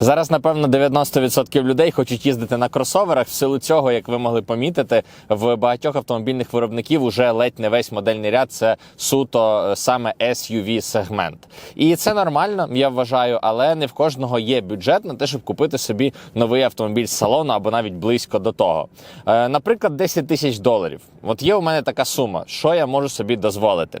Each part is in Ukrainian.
Зараз, напевно, 90% людей хочуть їздити на кросоверах. В силу цього, як ви могли помітити, в багатьох автомобільних виробників уже ледь не весь модельний ряд це суто е, саме SUV сегмент. І це нормально, я вважаю, але не в кожного є бюджет на те, щоб купити собі новий автомобіль з салону або навіть близько до того. Е, Наприклад, 10 тисяч доларів. От є у мене така сума, що я можу собі дозволити.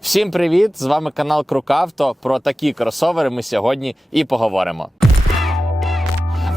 Всім привіт! З вами канал Крукавто. Про такі кросовери ми сьогодні і поговоримо.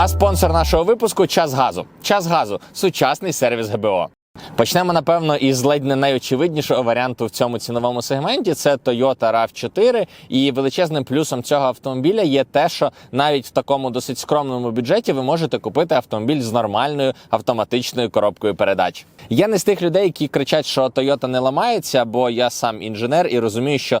А спонсор нашого випуску час газу. Час газу сучасний сервіс ГБО. Почнемо, напевно, із ледь не найочевиднішого варіанту в цьому ціновому сегменті. Це Toyota RAV4. І величезним плюсом цього автомобіля є те, що навіть в такому досить скромному бюджеті ви можете купити автомобіль з нормальною автоматичною коробкою передач. Я не з тих людей, які кричать, що Toyota не ламається, бо я сам інженер і розумію, що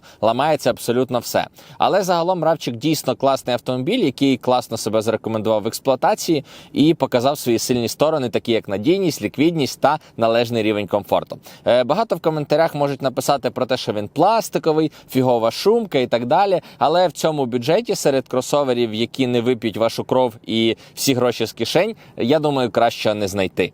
ламається абсолютно все. Але загалом Равчик дійсно класний автомобіль, який класно себе зарекомендував в експлуатації і показав свої сильні сторони, такі як надійність, ліквідність та належний рівень комфорту. Е, Багато в коментарях можуть написати про те, що він пластиковий, фігова шумка і так далі. Але в цьому бюджеті серед кросоверів, які не вип'ють вашу кров і всі гроші з кишень, я думаю, краще не знайти.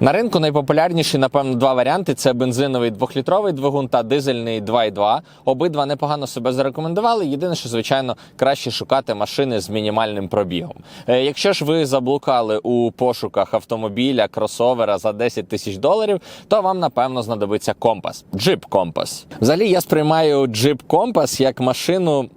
На ринку найпопулярніші, напевно, два варіанти: це бензиновий двохлітровий двигун та дизельний 2.2. Обидва непогано себе зарекомендували. Єдине, що звичайно краще шукати машини з мінімальним пробігом. Е, Якщо ж ви заблукали у пошуках автомобіля, кросовера за 10 тисяч доларів, то вам напевно знадобиться компас. Джип компас. Взагалі я сприймаю джип компас як машину.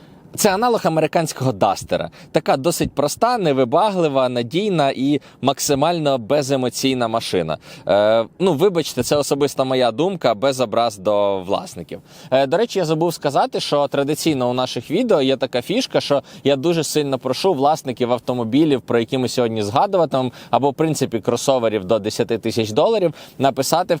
Це аналог американського дастера. Така досить проста, невибаглива, надійна і максимально беземоційна машина. Е, ну, вибачте, це особиста моя думка, без образ до власників. Е, до речі, я забув сказати, що традиційно у наших відео є така фішка, що я дуже сильно прошу власників автомобілів, про які ми сьогодні згадуватимемо, або в принципі кросоверів до 10 тисяч доларів, написати в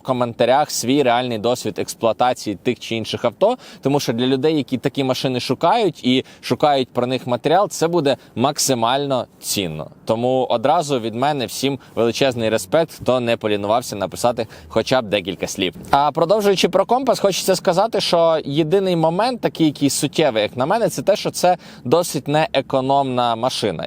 коментарях свій реальний досвід експлуатації тих чи інших авто, тому що для людей, які такі машини шукають і шукають про них матеріал, це буде максимально цінно. Тому одразу від мене всім величезний респект, хто не полінувався написати хоча б декілька слів. А продовжуючи про компас, хочеться сказати, що єдиний момент, такий який суттєвий, як на мене, це те, що це досить неекономна машина,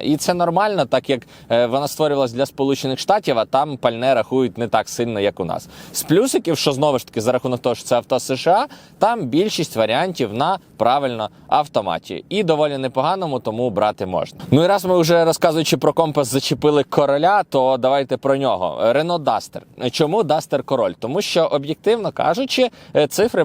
і це нормально, так як е, вона створювалась для Сполучених Штатів, а там пальне рахують не так сильно, як у нас. З плюсиків, що знову ж таки за рахунок того, що це авто США, там більшість варіантів на правильно автоматі і доволі непоганому, тому брати можна. Ну і раз ми вже розказуючи про компас, зачепили короля, то давайте про нього. Рено Дастер. Чому Дастер король? Тому що об'єктивно кажучи, е, цифри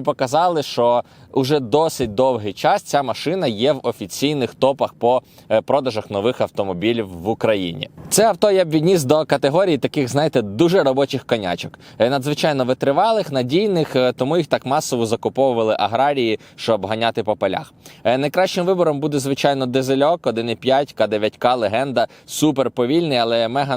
показали, що уже досить довгий час ця машина є в офіційних топах по е, продажах нових автомобілів в Україні. Це авто я б відніс до категорії таких, знаєте, дуже робочих конячок, Е, надзвичайно витривалих, надійних, е, тому їх так масово закуповували аграрії, щоб ганяти по полях. Найкращим вибором буде звичайно дизельок 1.5 К9К легенда, супер повільний, але мега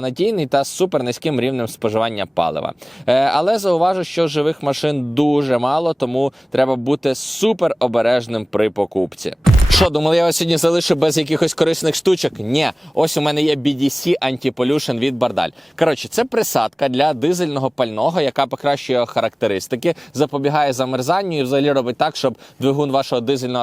надійний та з супер низьким рівнем споживання палива. Але зауважу, що живих машин дуже мало, тому треба бути супер обережним при покупці. Що, думали, я вас сьогодні залишу без якихось корисних штучок? Ні, ось у мене є BDC Anti-Pollution від Бардаль. Коротше, це присадка для дизельного пального, яка покращує характеристики, запобігає замерзанню і взагалі робить так, щоб двигун вашого дизельного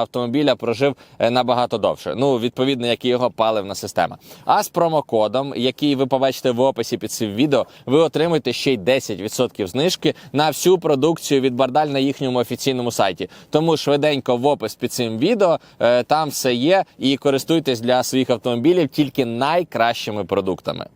автомобіля прожив е, набагато довше. Ну, відповідно, як і його паливна система. А з промокодом, який ви побачите в описі під цим відео, ви отримаєте ще й 10% знижки на всю продукцію від Бардаль на їхньому офіційному сайті. Тому швиденько в опис під цим відео. Там все є, і користуйтесь для своїх автомобілів тільки найкращими продуктами.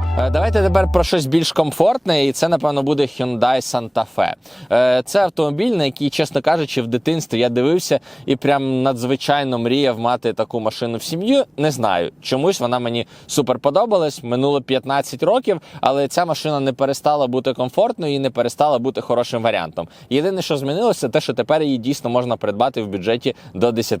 Е, Давайте тепер про щось більш комфортне, і це, напевно, буде Hyundai Santa Fe. Е, Це автомобіль, на який, чесно кажучи, в дитинстві я дивився і прям надзвичайно мріяв мати таку машину в сім'ю. Не знаю, чомусь вона мені супер подобалась. Минуло 15 років, але ця машина не перестала бути комфортною і не перестала бути хорошим варіантом. Єдине, що змінилося, те, що тепер її дійсно можна придбати в бюджеті до 10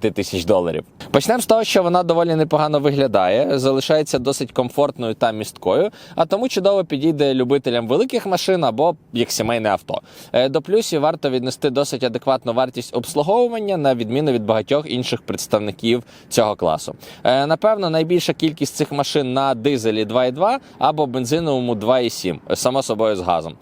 тисяч доларів. Почнемо з того, що вона доволі непогано виглядає, залишається досить комфортною та місткою а тому чудово підійде любителям великих машин або як сімейне авто. Е, До плюсів варто віднести досить адекватну вартість обслуговування на відміну від багатьох інших представників цього класу. Е, Напевно, найбільша кількість цих машин на дизелі 2.2 або бензиновому 2.7, е, само собою з газом,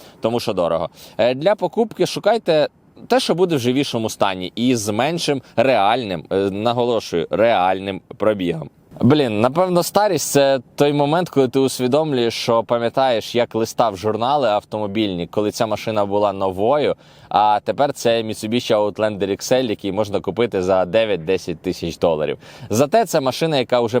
тому що дорого. Для покупки шукайте. Те, що буде в живішому стані, і з меншим реальним, наголошую, реальним пробігом. Блін, напевно, старість це той момент, коли ти усвідомлюєш, що пам'ятаєш, як листав журнали автомобільні, коли ця машина була новою. А тепер це Mitsubishi Outlander XL, який можна купити за 9-10 тисяч доларів. Зате це машина, яка вже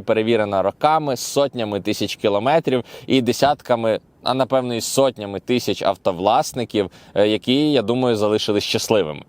перевірена роками, сотнями тисяч кілометрів і десятками. А напевно, і сотнями тисяч автовласників, е, які я думаю залишились щасливими.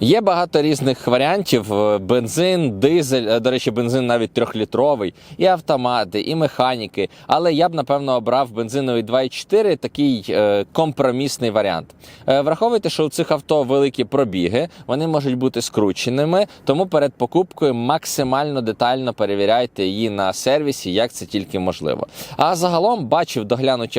Є багато різних варіантів: е, бензин, дизель, е, до речі, бензин навіть трьохлітровий, і автомати, і механіки. Але я б напевно обрав бензиновий 2.4, такий е, компромісний варіант. Е, враховуйте, що у цих авто великі пробіги, вони можуть бути скрученими, тому перед покупкою максимально детально перевіряйте її на сервісі, як це тільки можливо. А загалом бачив доглянуті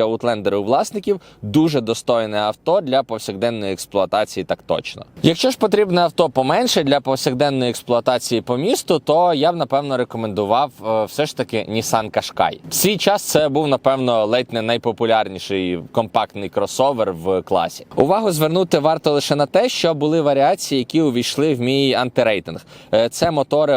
аутлендери у власників дуже достойне авто для повсякденної експлуатації, так точно. Якщо ж потрібне авто поменше для повсякденної експлуатації по місту, то я б напевно рекомендував е, все ж таки Nissan Qashqai. В свій час це був напевно ледь не найпопулярніший компактний кросовер в класі. Увагу звернути варто лише на те, що були варіації, які увійшли в мій антирейтинг. Е, Це мотори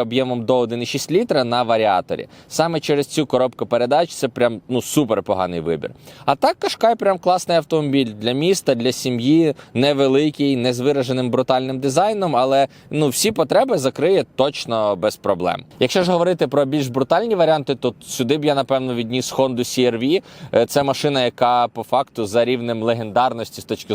об'ємом до 1,6 літра на варіаторі. Саме через цю коробку передач це прям ну супер поганий вибір. А так Qashqai прям класний автомобіль для міста, для сім'ї, невеликий, не з вираженим брутальним дизайном, але ну всі потреби закриє точно без проблем. Якщо ж говорити про більш брутальні варіанти, то сюди б я напевно відніс Honda CR-V. Е, Це машина, яка по факту за рівнем легендарності з точки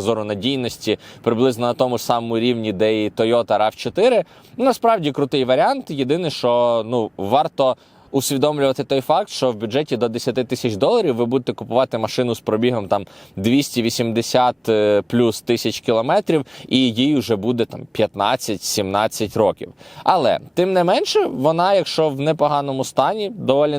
зору надійності, приблизно на тому ж самому рівні, де і Toyota RAV4. Ну, Насправді крутий варіант. Єдине, що ну варто. Усвідомлювати той факт, що в бюджеті до 10 тисяч доларів ви будете купувати машину з пробігом там 280 е, плюс тисяч кілометрів, і їй вже буде там 15-17 років. Але тим не менше, вона, якщо в непоганому стані, доволі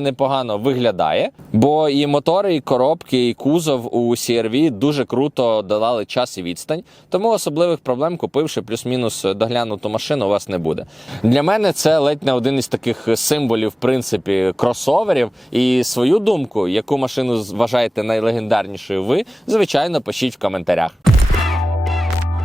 непогано виглядає. Бо і мотори, і коробки, і кузов у CR-V дуже круто долали час і відстань. Тому особливих проблем, купивши плюс-мінус доглянуту машину, у вас не буде. Для мене це ледь не один із таких символів, в принципі, кросоверів. І свою думку, яку машину вважаєте найлегендарнішою, ви звичайно пишіть в коментарях.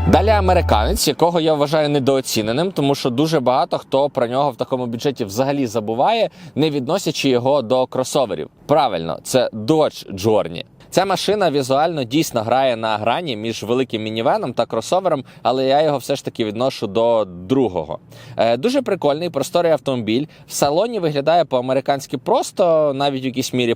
Далі американець, якого я вважаю недооціненим, тому що дуже багато хто про нього в такому бюджеті взагалі забуває, не відносячи його до кросоверів. Правильно, це Dodge Journey. Ця машина візуально дійсно грає на грані між великим мінівеном та кросовером, але я його все ж таки відношу до другого. Е, дуже прикольний, просторий автомобіль. В салоні виглядає по-американськи просто, навіть в якійсь мірі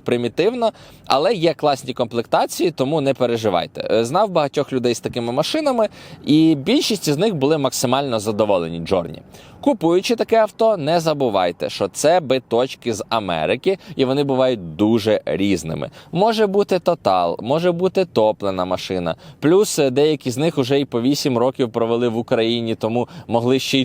примітивно, але є класні комплектації, тому не переживайте. Е, знав багатьох людей з такими машинами, і більшість з них були максимально задоволені Джорні. Купуючи таке авто, не забувайте, що це биточки з Америки, і вони бувають дуже різними. Може бути Тотал, може бути топлена машина. Плюс е, деякі з них вже і по 8 років провели в Україні, тому могли ще й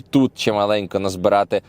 тут чималенько назбирати.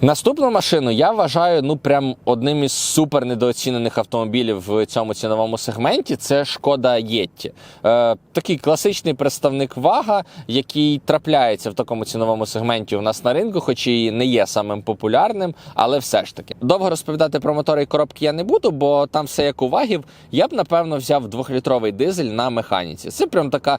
Наступну машину я вважаю ну прям одним із супер недооцінених автомобілів в цьому ціновому сегменті. Це шкода Єтті. Е, такий класичний представник вага, який трапляється в такому ціновому сегменті у нас на ринку, хоч і не є самим популярним, але все ж таки довго розповідати про мотори і коробки я не буду, бо там все як у вагів. Я б напевно взяв двохлітровий дизель на механіці. Це прям така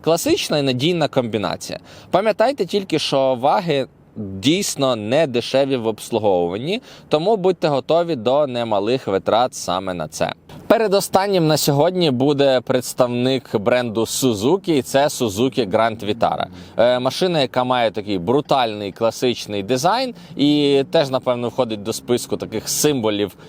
класична і надійна комбінація. Пам'ятайте тільки, що ваги дійсно не дешеві в обслуговуванні, тому будьте готові до немалих витрат саме на це. Передостаннім на сьогодні буде представник бренду Suzuki, і це Suzuki Grand Vitara. Е, машина, яка має такий брутальний класичний дизайн, і теж, напевно, входить до списку таких символів,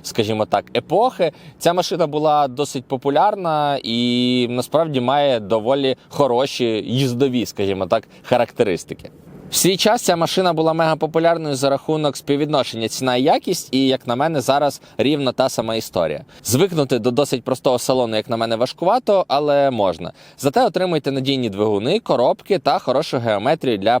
скажімо так, епохи. Ця машина була досить популярна і насправді має доволі хороші їздові, скажімо так, характеристики. В свій час ця машина була мега популярною за рахунок співвідношення ціна і якість, і як на мене, зараз рівно та сама історія. Звикнути до досить простого салону, як на мене, важкувато, але можна. Зате отримуйте надійні двигуни, коробки та хорошу геометрію для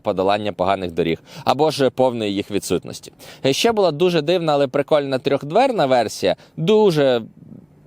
подолання поганих доріг або ж повної їх відсутності. Ще була дуже дивна, але прикольна трьохдверна версія. Дуже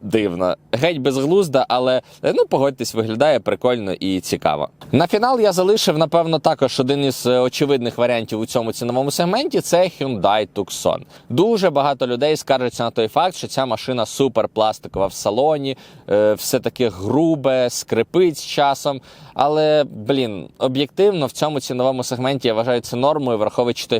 дивно, геть безглузда, але е, ну погодьтесь, виглядає прикольно і цікаво. На фінал я залишив, напевно, також один із е, очевидних варіантів у цьому ціновому сегменті це Hyundai Tucson. Дуже багато людей скаржаться на той факт, що ця машина супер пластикова в салоні, е, все таке грубе, скрипить з часом. Але блін, об'єктивно в цьому ціновому сегменті я вважаю це нормою, враховуючи той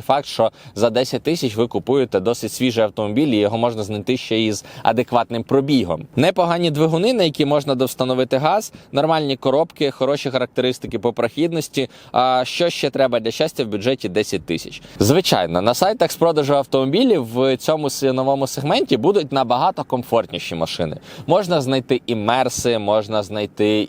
факт, що за 10 тисяч ви купуєте досить свіжий автомобіль, і його можна знайти ще із адекватним пробігом. Непогані двигуни, на які можна довстановити газ, нормальні коробки, хороші характеристики по прохідності. А що ще треба для щастя в бюджеті 10 тисяч? Звичайно, на сайтах з продажу автомобілів в цьому ціновому сегменті будуть набагато комфортніші машини. Можна знайти і мерси, можна знайти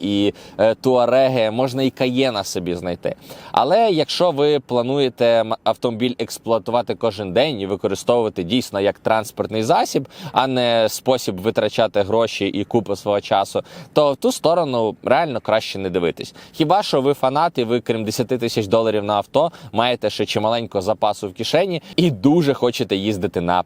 і е, туареги, можна і каєна собі знайти. Але якщо ви плануєте автомобіль експлуатувати кожен день і використовувати дійсно як транспортний засіб, а не спосіб витрачати гроші і купу свого часу, то в ту сторону реально краще не дивитись. Хіба що ви фанат, і ви крім 10 тисяч доларів на авто, маєте ще чималенько запасу в кишені і дуже хочете їздити на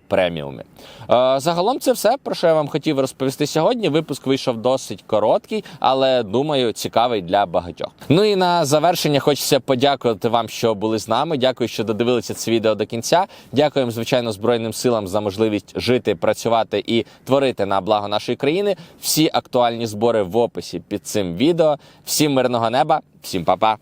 преміумі. Е, загалом це все, про що я вам хотів розповісти сьогодні. Випуск вийшов досить короткий, але думаю, цікавий для багатьох. Ну і на завершення хочеться подякувати вам, що були з нами. Дякую, що додивилися це відео до кінця. Дякуємо, звичайно, Збройним силам за можливість жити, працювати і творити на благо нашої країни. Всі актуальні збори в описі під цим відео. Всім мирного неба, всім па-па!